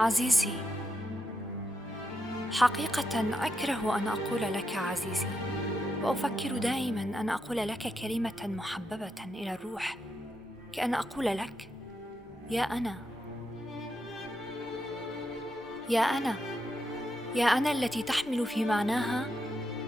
عزيزي حقيقة أكره أن أقول لك عزيزي وأفكر دائما أن أقول لك كلمة محببة إلى الروح. كأن أقول لك يا أنا. يا أنا. يا أنا التي تحمل في معناها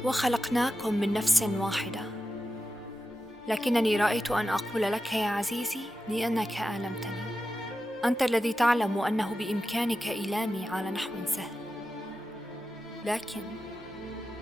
وخلقناكم من نفس واحدة. لكنني رأيت أن أقول لك يا عزيزي لأنك آلمتني. أنت الذي تعلم أنه بإمكانك إيلامي على نحو سهل. لكن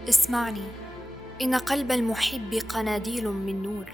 اسمعني إن قلب المحب قناديل من نور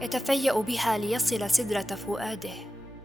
يتفيأ بها ليصل سدرة فؤاده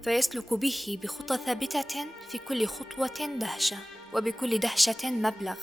فيسلك به بخطى ثابتة في كل خطوة دهشة وبكل دهشة مبلغ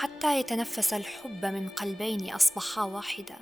حتى يتنفس الحب من قلبين أصبحا واحدا.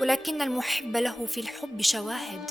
ولكن المحب له في الحب شواهد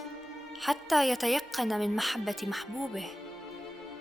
حتى يتيقن من محبة محبوبه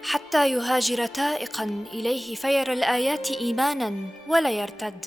حتى يهاجر تائقا إليه فيرى الآيات إيمانا ولا يرتد.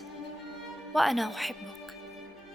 وأنا أحبك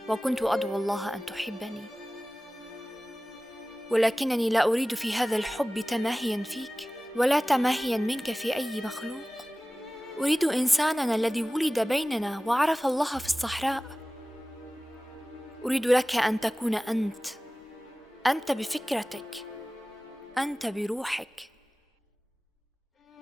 وكنت أدعو الله أن تحبني. ولكنني لا أريد في هذا الحب تماهيا فيك ولا تماهيا منك في أي مخلوق. أريد إنساننا الذي ولد بيننا وعرف الله في الصحراء. أريد لك أن تكون أنت. أنت بفكرتك أنت بروحك.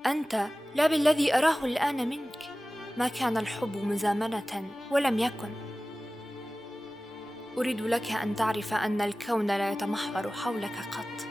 أنت لا بالذي أراه الآن منك. ما كان الحب مزامنة ولم يكن. أريد لك أن تعرف أن الكون لا يتمحور حولك قط.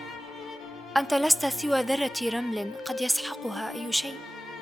أنت لست سوى ذرة رمل قد يسحقها أي شيء.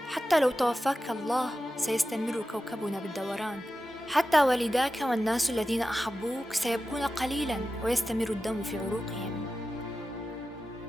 حتى لو توفاك الله سيستمر كوكبنا بالدوران. حتى والداك والناس الذين أحبوك سيبكون قليلا ويستمر الدم في عروقهم.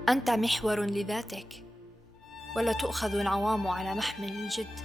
أنت محور لذاتك ولا تؤخذ العوام على محمل الجد.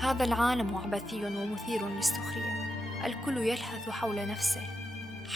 هذا العالم عبثي ومثير للسخرية. الكل يلهث حول نفسه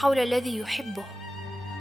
حول الذي يحبه.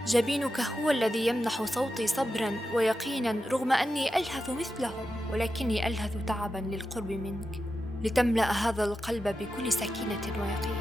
جبينك هو الذي يمنح صوتي صبرا ويقينا رغم أني ألهث مثلهم ولكني ألهث تعبا للقرب منك. لتملأ هذا القلب بكل سكينة ويقين.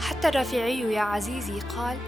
حتى الرافعي يا عزيزي قال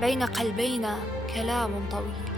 بين قلبينا كلام طويل.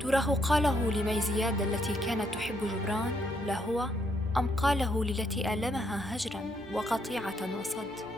تراه قاله لميزياد التي كانت تحب جبران لهو أم قاله للتي آلمها هجرا وقطيعة وصد.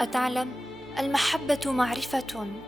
أتعلم؟ المحبة معرفة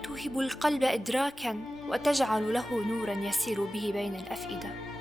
توهب القلب إدراكا وتجعل له نورا يسير به بين الأفئدة.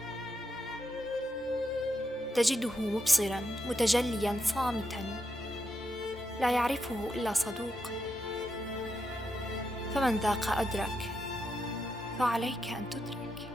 تجده مبصرا متجليا صامتا. لا يعرفه إلا صدوق. فمن ذاق أدرك فعليك أن تدرك.